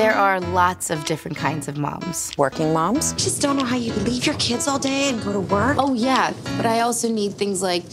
There are lots of different kinds of moms. Working moms? Just don't know how you leave your kids all day and go to work. Oh, yeah, but I also need things like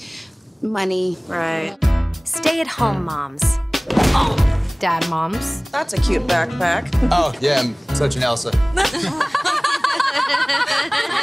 money. Right. Stay at home moms. Oh, dad moms. That's a cute backpack. Oh, yeah, I'm such an Elsa.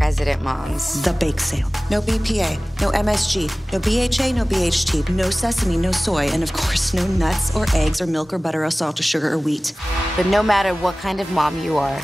PTA president moms. The bake sale. No BPA, no MSG, no BHA, no BHT, no sesame, no soy, and of course, no nuts or eggs or milk or butter or salt or sugar or wheat. But no matter what kind of mom you are.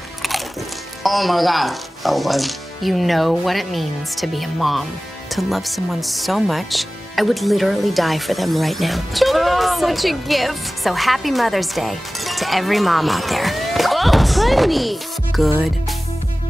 Oh my God. Oh, boy. You know what it means to be a mom. To love someone so much. I would literally die for them right now. Children are oh. such a gift. So happy Mother's Day to every mom out there. Oh, honey. Good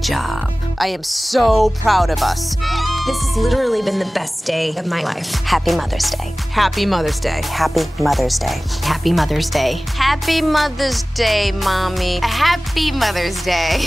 job. I am so proud of us. This has literally been the best day of my life. Happy Mother's Day. Happy Mother's Day. Happy Mother's Day. Happy Mother's Day. Happy Mother's Day, Mommy. Happy Mother's Day.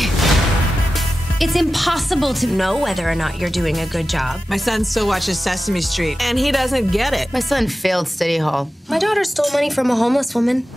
It's impossible to know whether or not you're doing a good job. My son still watches Sesame Street, and he doesn't get it. My son failed City Hall. My daughter stole money from a homeless woman.